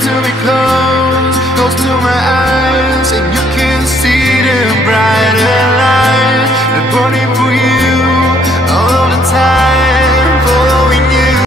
to be close.